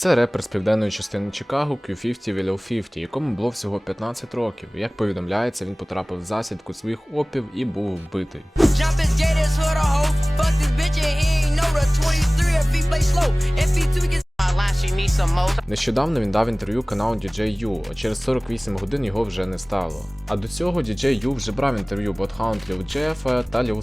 Це репер з південної частини Чикаго Q50 Willow 50, якому було всього 15 років. Як повідомляється, він потрапив в засідку своїх опів і був вбитий. Jumping gay, this hood a hoe. Fuck this bitch and he ain't know the 23 if he play slow. If he two gets my line, she needs some more. Нещодавно він дав інтерв'ю каналу DJ U, а через 48 годин його вже не стало. А до цього DJ U вже брав інтерв'ю Ботхаунд Ліл Джефа та Ліл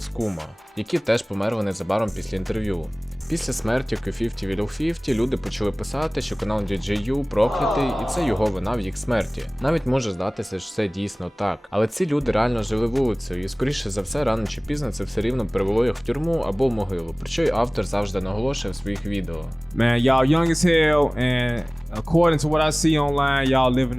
Скума, які теж померли незабаром після інтерв'ю. Після смерті Q50 Willow 50 люди почали писати, що канал DJ U проклятий і це його вина в їх смерті. Навіть може здатися, що це дійсно так. Але ці люди реально жили вулицею, і скоріше за все, рано чи пізно це все рівно привело їх в тюрму або в могилу. Про що й автор завжди наголошує в своїх відео. Man, y'all young as hell, and according to what I see online, y'all living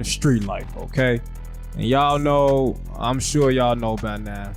a street life, okay? And y'all know, I'm sure y'all know by now,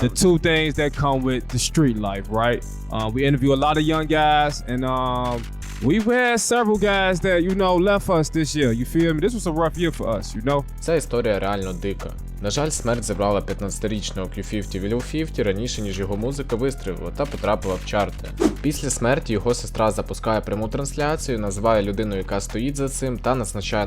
the two things that come with the street life, right? Uh, we interview a lot of young guys, and um, we've had several guys that you know left us this year. You feel me? This was a rough year for us, you know. Ця історія реально дика. На жаль, смерть забрала 15-річного Q50 Willow 50 раніше, ніж його музика вистрілила та потрапила в чарти. Після смерті його сестра запускає пряму трансляцію, називає людину, яка стоїть за цим, та назначає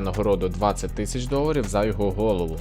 нагороду 20 тисяч доларів за його голову.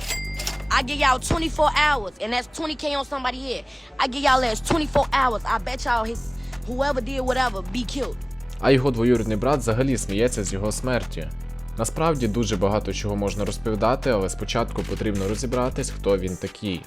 I give y'all 24 hours, and that's 20k on somebody head. I give y'all ass 24 hours. I bet y'all his whoever did whatever be killed. А його двоюрідний брат взагалі сміється з його смерті. Насправді дуже багато чого можна розповідати, але спочатку потрібно розібратись, хто він такий.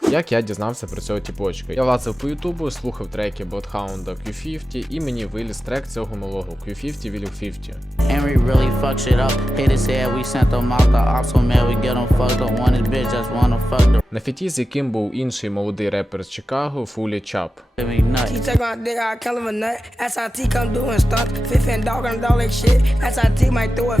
Як я дізнався про цього тіпочка? Я лазив по ютубу, слухав треки Ботхаунда Q50 і мені виліз трек цього малого Q50 Willow 50. Henry really fuck shit up. Hit his head, we sent them out the ops, so man, we get them fucked up. One is bitch, just wanna fuck the На фіті, з яким був інший молодий репер з Чикаго Фулі Чап. me nut. He take my dick, I kill him a nut. SIT come doing stuff. Fifth and dog and dog like shit. SIT might throw a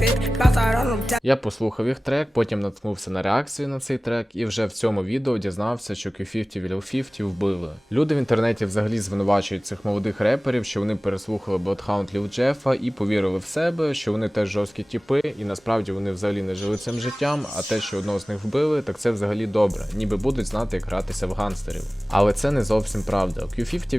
fit. Bounce out on them. Я послухав їх трек, потім наткнувся на реакцію на цей трек, і вже в цьому відео дізнався, що Q50 Willow 50 вбили. Люди в інтернеті взагалі звинувачують цих молодих реперів, що вони переслухали Bloodhound Lil Джефа і повірили в себе, що вони теж жорсткі тіпи, і насправді вони взагалі не жили цим життям. А те, що одного з них вбили, так це взагалі добре, ніби будуть знати, як гратися в гангстерів. Але це не зовсім правда. Q50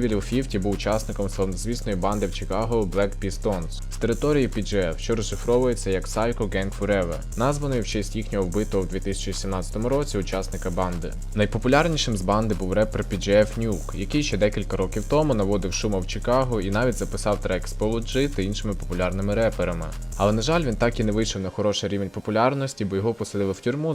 Willow 50 був учасником славнозвісної банди в Чикаго Black Pistons з території PGF, що розшифровується як Psycho Gang Forever, названої в честь їхнього вбитого в 2017 році учасника банди. Найпопулярнішим з банди був репер PGF Nuke, який ще декілька років тому наводив шуму в Чикаго і навіть записав трек з Polo G та іншими популярними реперами. Але на жаль, він так і не вийшов на хороший рівень популярності, бо його посадили в тюрму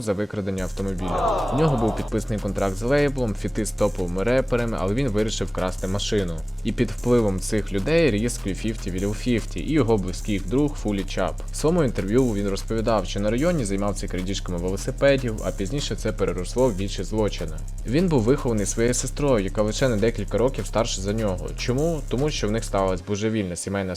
за викрадення автомобіля. У нього був підписаний контракт з лейблом, фіти з топовими реперами, але він вирішив красти машину. І під впливом цих людей ріс Q50 Willow 50 і його близький друг Фулі Чап. В своєму інтерв'ю він розповідав, що на районі займався крадіжками велосипедів, а пізніше це переросло в більші злочини. Він був вихований своєю сестрою, яка лише на декілька років старша за нього. Чому? Тому що в них сталася божевільна сімейна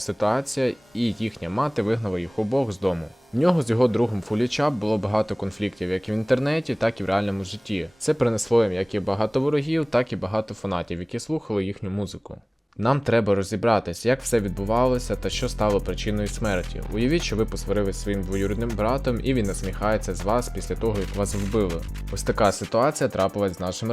ситуація, і їхня мати вигнала їх обох з дому. В нього з його другом Фуліча було багато конфліктів як в інтернеті, так і в реальному житті. Це принесло їм як і багато ворогів, так і багато фанатів, які слухали їхню музику. Нам треба розібратись, як все відбувалося та що стало причиною смерті. Уявіть, що ви посварились зі своїм двоюрідним братом і він насміхається з вас після того, як вас вбили. Ось така ситуація трапилась з нашим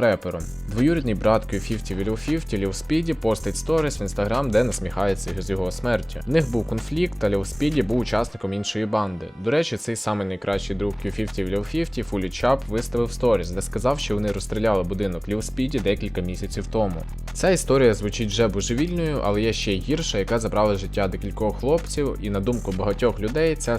репером. Двоюрідний брат Q50 Willow 50 Lil Speedy постить сторіс в інстаграм, де насміхається з його смерті. В них був конфлікт, та Lil Speedy був учасником іншої банди. До речі, цей самий найкращий друг Q50 Willow 50 Фулі Чап виставив сторіс, де сказав, що вони розстріляли будинок Lil Speedy декілька місяців тому. Ця історія звучить вже божевільною, але є ще гірша, яка забрала життя декількох хлопців, і на думку багатьох людей, ця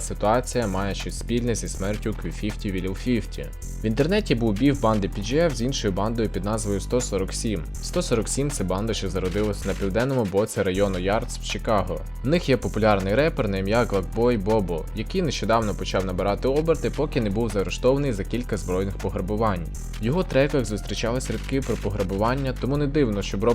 ситуація має щось спільне зі смертю Q50 Willow 50. В інтернеті був бів банди PGF з іншою бандою під назвою 147. 147 це банда, що зародилася на південному боці району Ярдс в Чикаго. В них є популярний репер на ім'я Глакбой Бобо, який нещодавно почав набирати оберти, поки не був заарештований за кілька збройних пограбувань. В його треках зустрічались рядки про пограбування, тому не дивно, що бро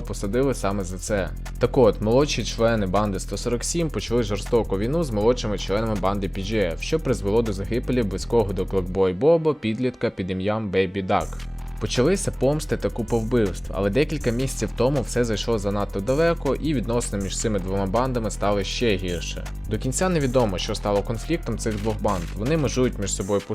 посадили саме за це. Так от, молодші члени банди 147 почали жорстоку війну з молодшими членами банди PGF, що призвело до загибелі близького до Клокбой Боба підлітка під ім'ям Бейбі Duck. Почалися помсти та купа вбивств, але декілька місяців тому все зайшло занадто далеко, і відносини між цими двома бандами стали ще гірше. До кінця невідомо, що стало конфліктом цих двох банд. Вони межують між собою по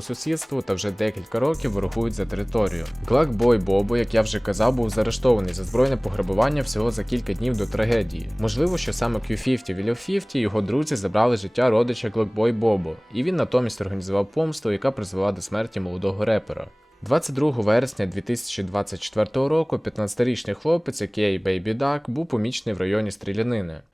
сусідству та вже декілька років ворогують за територію. Глакбой Бобо, як я вже казав, був заарештований за збройне пограбування всього за кілька днів до трагедії. Можливо, що саме Q50 Вілів 50 і його друзі забрали життя родича Глакбой Бобо, і він натомість організував помсту, яка призвела до смерті молодого репера. 22 вересня 2024 року 15-річний хлопець, який Бейбі Дак, був помічений в районі стрілянини.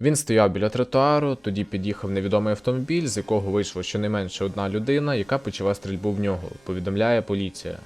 Він стояв біля тротуару, тоді під'їхав невідомий автомобіль, з якого вийшло щонайменше одна людина, яка почала стрільбу в нього, повідомляє поліція.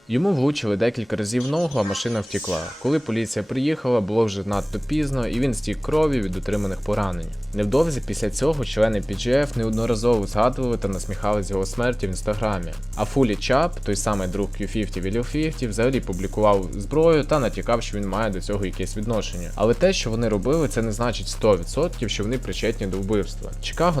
Йому влучили декілька разів ногу, а машина втекла. Коли поліція приїхала, було вже надто пізно, і він стік крові від отриманих поранень. Невдовзі після цього члени PGF неодноразово згадували та насміхались його смерті в інстаграмі. А Фулі Чап, той самий друг Q50 Вілів 50, взагалі публікував зброю та натякав, що він має до цього якесь відношення. Але те, що вони робили, це не значить 100%, що вони причетні до вбивства. Чикаго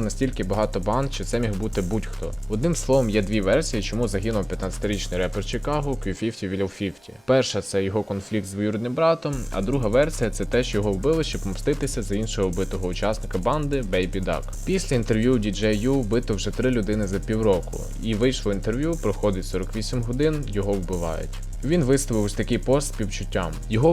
настільки багато банд, що це міг бути будь-хто. Одним словом, є дві версії, чому загинув 15-річний репер Чикаго Q50 Вілів 50. Перша це його конфлікт з двоюрідним братом, а друга версія це те, що його вбили, щоб помститися за іншого вбитого учасника банди Baby Duck. Після інтерв'ю DJU вбито вже три людини за півроку, і вийшло інтерв'ю, проходить 48 годин, його вбивають. Він виставив ось такий пост співчуттям. Його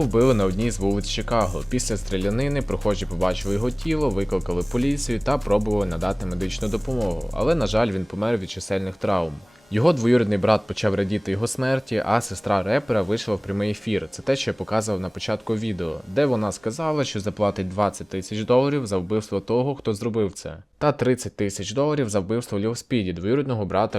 вбили на одній з вулиць Чикаго. Після стрілянини прохожі побачили його тіло, викликали поліцію та пробували надати медичну допомогу, але на жаль, він помер від чисельних травм. Його двоюрідний брат почав радіти його смерті, а сестра репера вийшла в прямий ефір. Це те, що я показував на початку відео, де вона сказала, що заплатить 20 тисяч доларів за вбивство того, хто зробив це, та 30 тисяч доларів за вбивство Ліл Спіді, двоюрідного брата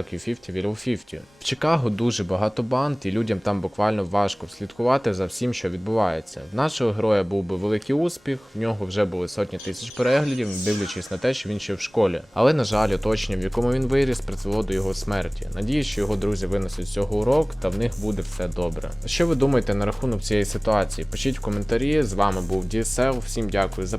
Q50 Вілл 50. В Чикаго дуже багато банд, і людям там буквально важко слідкувати за всім, що відбувається. В нашого героя був би великий успіх, в нього вже були сотні тисяч переглядів, дивлячись на те, що він ще в школі. Але на жаль, оточення, в якому він виріс, призвело до його смерті. Надіюсь, що його друзі винесуть з цього урок, та в них буде все добре. Що ви думаєте на рахунок цієї ситуації? Пишіть в коментарі. З вами був DSL, Всім дякую за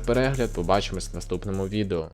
перегляд. Побачимось в наступному відео.